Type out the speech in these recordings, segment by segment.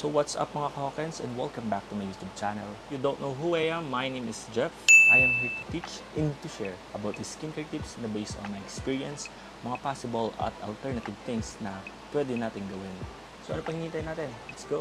So what's up mga Hawkins and welcome back to my YouTube channel. You don't know who I am, my name is Jeff. I am here to teach and to share about the skincare tips na based on my experience, mga possible at alternative things na pwede natin gawin. So ano pang natin? Let's go!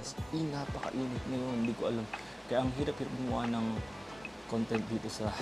As in, napakainit ngayon, hindi ko alam. Kaya ang hirap-hirap gumawa ng content dito sa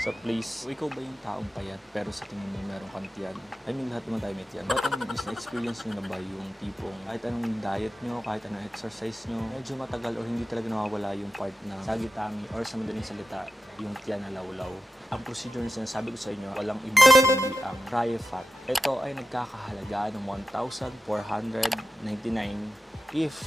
sa place. O ikaw ba yung taong payat pero sa tingin mo meron kang tiyan? I mean, lahat naman tayo may tiyan. But mean, is na-experience nyo na ba yung tipong kahit anong diet nyo, kahit anong exercise nyo, medyo matagal or hindi talaga nawawala yung part na sagitami or sa madaling salita, yung tiyan na lawlaw. Ang procedure na sinasabi ko sa inyo, walang iba kundi ang cryo fat. Ito ay nagkakahalaga ng 1,499 if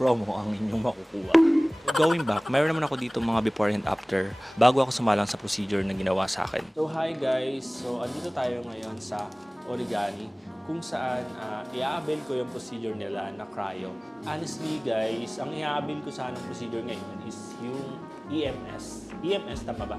promo ang inyong makukuha. Going back, mayroon naman ako dito mga before and after bago ako sumalang sa procedure na ginawa sa akin. So hi guys, so andito tayo ngayon sa Origani kung saan uh, i-avail ko yung procedure nila na cryo. Honestly guys, ang i-avail ko sana procedure ngayon is yung EMS. EMS tama ba?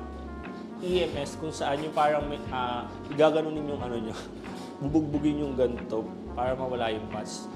EMS kung saan yung parang uh, gaganunin yung ano nyo, bubugbugin yung ganito para mawala yung patch.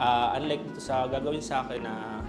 Ah, unlike dito sa gagawin sa akin na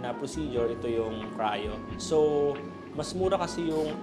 na procedure, ito yung cryo. So, mas mura kasi yung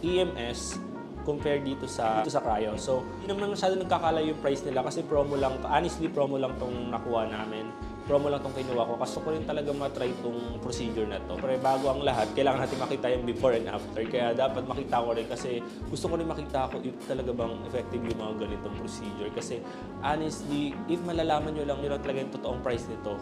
EMS compare dito sa dito sa cryo. So, hindi naman masyado nagkakala yung price nila kasi promo lang, honestly promo lang tong nakuha namin. Promo lang tong kinuha ko. Kasi ko rin talaga matry tong procedure na to. Pero bago ang lahat, kailangan natin makita yung before and after. Kaya dapat makita ko rin kasi gusto ko rin makita ko if talaga bang effective yung mga ganitong procedure. Kasi honestly, if malalaman nyo lang nyo lang talaga yung totoong price nito,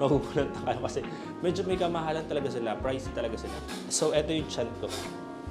magugulat na kayo kasi medyo may kamahalan talaga sila, pricey talaga sila. So, eto yung chan ko.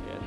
Ayan.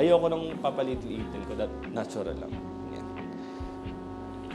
Ayoko nang papalit-liitin ko, that natural lang. Ayan.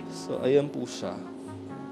So, ayan po siya.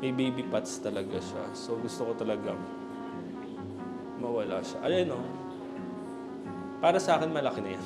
May baby pots talaga siya. So, gusto ko talaga mawala siya. Ayan o. Para sa akin, malaki na yan.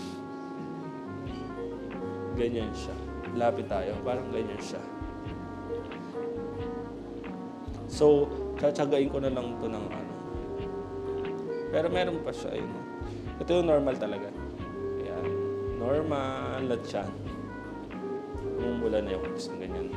Ganyan siya. Lapit tayo. Parang ganyan siya. So, tsatsagain ko na lang to ng ano. Pero meron pa siya. Ayun. Ito yung normal talaga. Ayan. Normal at siya. Umumula na yung isang ganyan.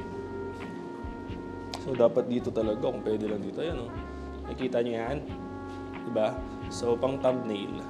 So, dapat dito talaga, kung pwede lang dito. Ayan, oh. Nakikita nyo yan? Diba? So, pang thumbnail.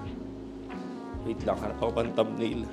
Wait lang, harap ako pang thumbnail.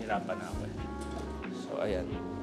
Nahirapan na ako eh. So, ayan.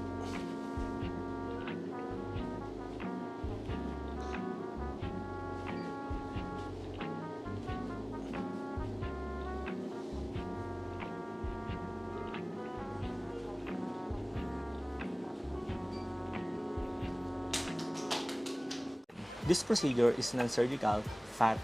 This procedure is non-surgical fat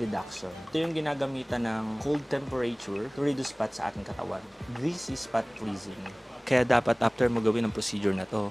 reduction. Ito yung ginagamitan ng cold temperature to reduce fat sa ating katawan. This is fat freezing. Kaya dapat after mo gawin ang procedure na to,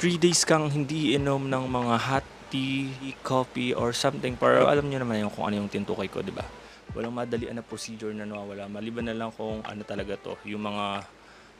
3 days kang hindi inom ng mga hot tea, coffee, or something. Pero alam nyo naman yung kung ano yung tintukay ko, di ba? Walang madalian na procedure na nawawala. Maliban na lang kung ano talaga to. Yung mga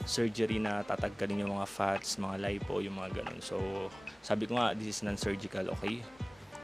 surgery na tatagkalin yung mga fats, mga lipo, yung mga ganun. So, sabi ko nga, this is non-surgical, okay?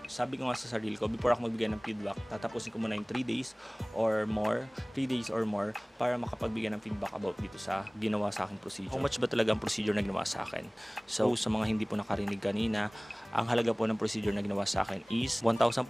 Sabi ko nga sa sarili ko, before ako magbigay ng feedback, tatapusin ko muna yung 3 days or more, 3 days or more, para makapagbigay ng feedback about dito sa ginawa sa akin procedure. How much ba talaga ang procedure na ginawa sa akin? So, sa mga hindi po nakarinig kanina, ang halaga po ng procedure na ginawa sa akin is 1,499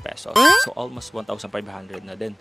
pesos. So, almost 1,500 na din.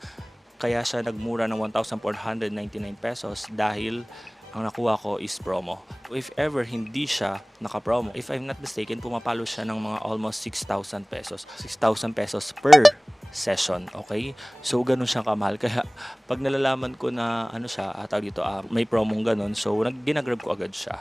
Kaya siya nagmura ng 1,499 pesos dahil ang nakuha ko is promo. If ever hindi siya naka-promo, if I'm not mistaken, pumapalo siya ng mga almost 6,000 pesos. 6,000 pesos per session, okay? So, ganun siya kamahal. Kaya, pag nalalaman ko na, ano siya, ah, dito, ah, may promong ganun, so, nag, ginagrab ko agad siya.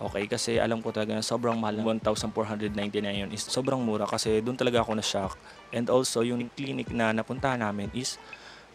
Okay, kasi alam ko talaga na sobrang mahal, 1,499 yun is sobrang mura kasi doon talaga ako na-shock. And also, yung clinic na napuntahan namin is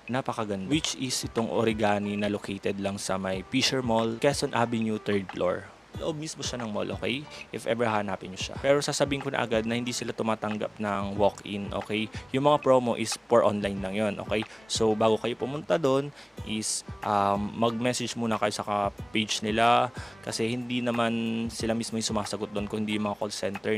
napakaganda. Which is itong Origani na located lang sa may Fisher Mall, Quezon Avenue, 3rd floor. loob mismo siya ng mall, okay? If ever hanapin nyo siya. Pero sasabihin ko na agad na hindi sila tumatanggap ng walk-in, okay? Yung mga promo is for online lang yon okay? So, bago kayo pumunta doon is um, mag-message muna kayo sa page nila kasi hindi naman sila mismo yung sumasagot doon kundi yung mga call center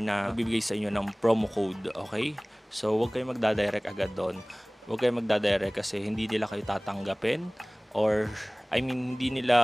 na magbibigay sa inyo ng promo code, okay? So, huwag kayong magdadirect agad doon. Huwag kayong magdadirect kasi hindi nila kayo tatanggapin or I mean hindi nila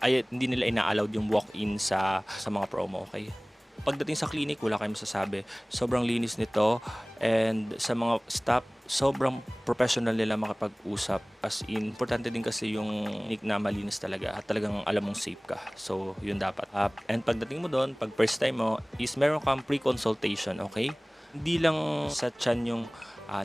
ay hindi nila ina-allowed yung walk-in sa sa mga promo, okay? Pagdating sa clinic, wala kayong masasabi. Sobrang linis nito and sa mga staff, sobrang professional nila makapag-usap. As in, importante din kasi yung clinic na malinis talaga at talagang alam mong safe ka. So, yun dapat. Uh, and pagdating mo doon, pag first time mo, is meron kang pre-consultation, okay? Hindi lang sa chan yung ah,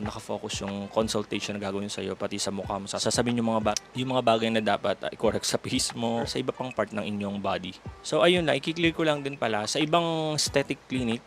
nakafocus yung consultation na gagawin sa iyo pati sa mukha mo. Sasabihin yung mga ba- yung mga bagay na dapat ah, i-correct sa face mo, sa iba pang part ng inyong body. So ayun na, i-clear ko lang din pala sa ibang aesthetic clinic,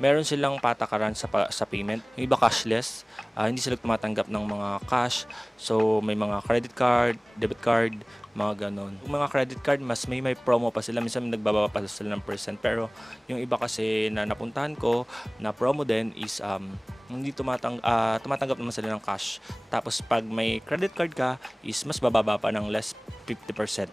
meron silang patakaran sa sa payment. Yung iba cashless, ah, hindi sila tumatanggap ng mga cash. So may mga credit card, debit card, mga ganon. Yung mga credit card, mas may may promo pa sila. Minsan nagbababa pa sila ng percent. Pero yung iba kasi na napuntahan ko, na promo din is um, hindi tumatang, ah, tumatanggap naman sila ng cash. Tapos pag may credit card ka, is mas bababa pa ng less 50%.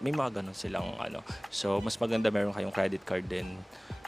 May mga ganon silang ano. So mas maganda meron kayong credit card din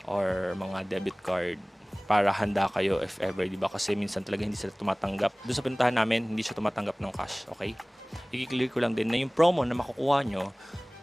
or mga debit card para handa kayo if ever, di ba? Kasi minsan talaga hindi sila tumatanggap. Doon sa pinuntahan namin, hindi siya tumatanggap ng cash, okay? I-clear ko lang din na yung promo na makukuha nyo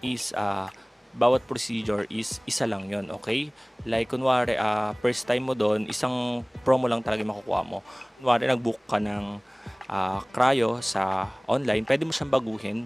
is ah, bawat procedure is isa lang yon okay? Like, kunwari, ah, first time mo doon, isang promo lang talaga makukuha mo. Kunwari, nag-book ka ng ah, cryo sa online, pwede mo siyang baguhin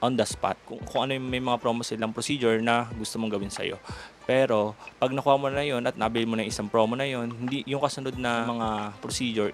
on the spot kung, kung ano yung may mga promo silang procedure na gusto mong gawin sa'yo. Pero, pag nakuha mo na yon at nabili mo na isang promo na yon hindi yung kasunod na mga procedure,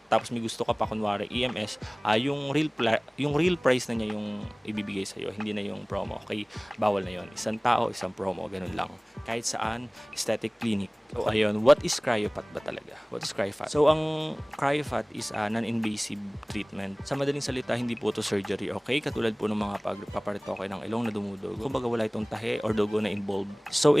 tapos may gusto ka pa kunwari EMS, ah yung real pla- yung real price na niya yung ibibigay sa hindi na yung promo. Okay, bawal na yon. Isang tao, isang promo, ganun lang. Kahit saan, aesthetic clinic. So ayun, what is cryofat ba talaga? What is cryofat? So ang cryofat is a non-invasive treatment. Sa madaling salita, hindi po to surgery, okay? Katulad po ng mga pagpaparitoke ng ilong na dumudugo. Kumbaga wala itong tahe or dugo na involved. So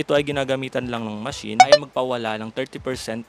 ito ay ginagamitan lang ng machine ay magpawala ng 30%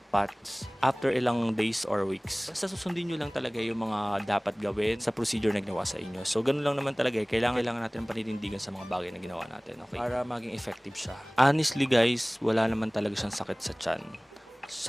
fats after ilang days or weeks. Basta susundin nyo lang talaga yung mga dapat gawin sa procedure na ginawa sa inyo. So ganun lang naman talaga eh. Kailangan, kailangan natin ng paninindigan sa mga bagay na ginawa natin. Okay? Para maging effective siya. Honestly guys, wala naman talaga siyang sakit sa tiyan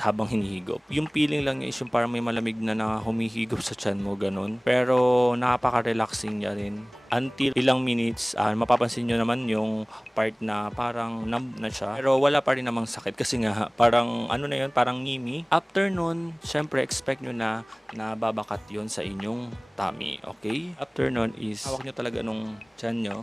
habang hinihigop. Yung feeling lang niya is yung parang may malamig na na humihigop sa tiyan mo, ganun. Pero napaka-relaxing niya rin. Until ilang minutes, ah, mapapansin nyo naman yung part na parang numb na siya. Pero wala pa rin namang sakit kasi nga parang ano na yun, parang ngimi. After nun, syempre expect nyo na nababakat yun sa inyong tummy, okay? After nun is hawak nyo talaga nung tiyan nyo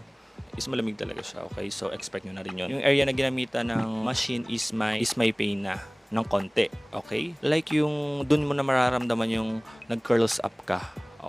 is malamig talaga siya. Okay, so expect nyo na rin yun. Yung area na ginamitan ng machine is may, is may pain na ng konti. Okay? Like yung dun mo na mararamdaman yung nag-curls up ka.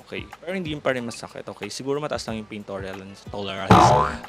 Okay. Pero hindi pa rin masakit. Okay. Siguro mataas lang yung pain tolerance. Tolerance.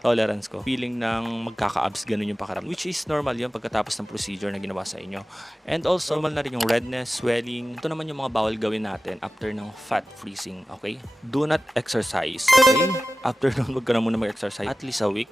Tolerance ko. Feeling ng magkaka-abs, ganun yung pakaram. Which is normal yun pagkatapos ng procedure na ginawa sa inyo. And also, normal na rin yung redness, swelling. Ito naman yung mga bawal gawin natin after ng fat freezing. Okay? Do not exercise. Okay? After nun, wag ka na muna mag-exercise. At least a week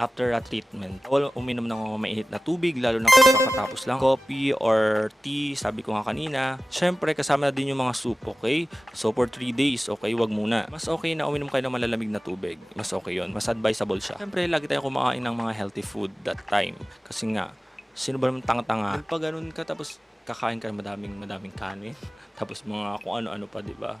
after a treatment. Bawal uminom ng mainit na tubig, lalo na kung kakatapos lang. Coffee or tea, sabi ko nga kanina. Siyempre, kasama na din yung mga soup, okay? So, for 3 days, okay, wag muna. Mas okay na uminom kayo ng malalamig na tubig. Mas okay yon Mas advisable siya. Siyempre, lagi tayo kumakain ng mga healthy food that time. Kasi nga, sino ba naman tanga-tanga? Pag ganun ka, tapos kakain ka ng madaming, madaming kanin. tapos mga kung ano-ano pa, di ba?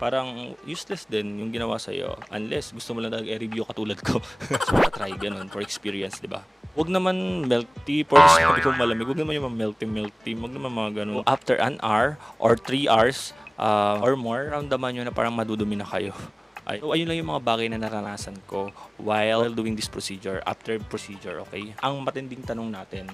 Parang useless din yung ginawa sa iyo unless gusto mo lang talaga i-review katulad ko. so, try ganun for experience, di ba? Huwag naman milk tea for sabi ko malamig. Huwag naman yung milk tea, milk. Huwag naman mga ganun. After an hour or 3 hours uh, or more, ramdaman nyo na parang madudumi na kayo. Ay, so, ayun lang yung mga bagay na naranasan ko while doing this procedure, after procedure, okay? Ang matinding tanong natin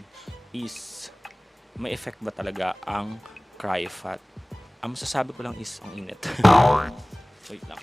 is, may effect ba talaga ang cryofat? Ang masasabi ko lang is, ang init. Wait lang.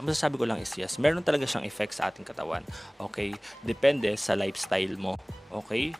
Ang masasabi ko lang is yes, meron talaga siyang effect sa ating katawan. Okay? Depende sa lifestyle mo. Okay?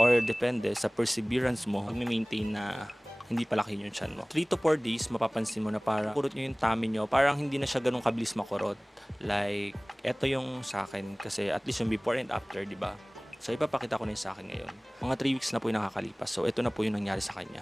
Or depende sa perseverance mo pag maintain na hindi palaki yung chan mo. 3 to 4 days, mapapansin mo na parang kurot nyo yung tummy nyo. Parang hindi na siya ganun kabilis makurot. Like, eto yung sa akin. Kasi at least yung before and after, di ba? So ipapakita ko na yun sa akin ngayon. Mga 3 weeks na po yung nakakalipas. So ito na po yung nangyari sa kanya.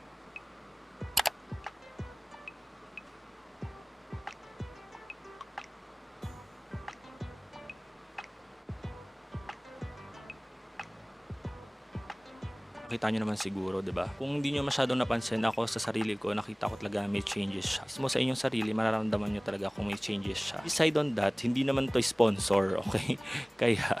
Kita nyo naman siguro, di ba? Kung hindi nyo masyadong napansin, ako sa sarili ko, nakita ko talaga may changes siya. Mo sa inyong sarili, mararamdaman nyo talaga kung may changes siya. Beside on that, hindi naman to sponsor, okay? Kaya,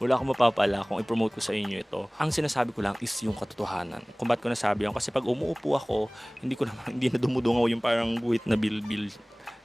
wala akong mapapala kung i-promote ko sa inyo ito. Ang sinasabi ko lang is yung katotohanan. Kung ba't ko nasabi yan? Kasi pag umuupo ako, hindi ko naman, hindi na dumudungaw yung parang guhit na bilbil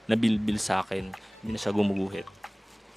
na bilbil sa akin. Hindi na siya gumuguhit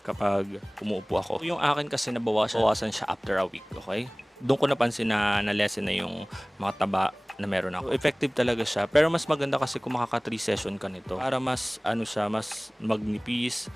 kapag umuupo ako. Yung akin kasi nabawasan, bawasan siya after a week, okay? Doon ko napansin na na-lessen na yung mga taba na meron ako. Effective talaga siya. Pero mas maganda kasi kung makaka 3 session ka nito. Para mas, ano siya, mas magnipis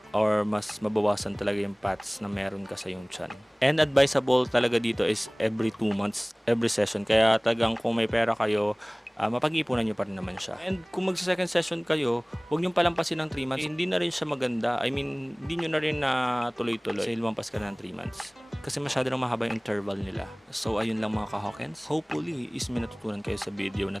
or mas mabawasan talaga yung fats na meron ka sa yung chan. And advisable talaga dito is every 2 months, every session. Kaya talagang kung may pera kayo, ah, mapag-ipunan nyo pa rin naman siya. And kung magsa-second session kayo, huwag nyo palampasin ng 3 months. Eh, hindi na rin siya maganda. I mean, hindi nyo na rin na tuloy-tuloy. Kasi lumampas ka ng 3 months. Kasi masyado nang mahaba yung interval nila. So, ayun lang mga ka-Hawkins. Hopefully, is may natutunan kayo sa video na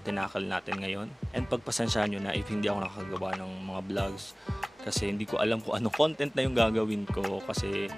tinakal natin ngayon. And pagpasensyahan nyo na if hindi ako nakakagawa ng mga vlogs. Kasi hindi ko alam kung anong content na yung gagawin ko. Kasi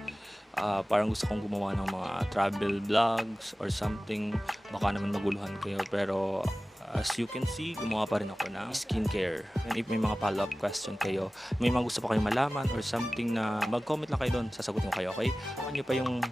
ah, parang gusto kong gumawa ng mga travel vlogs or something. Baka naman maguluhan kayo. Pero as you can see, gumawa pa rin ako ng skincare. And if may mga follow-up question kayo, may mga gusto pa kayong malaman or something na mag-comment lang kayo doon, sasagutin ko kayo, okay? Kung nyo pa yung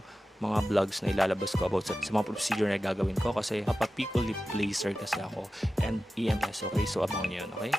mga vlogs na ilalabas ko about sa, sa mga procedure na gagawin ko kasi papapico lip laser kasi ako and EMS, okay? So abangan nyo yun, okay?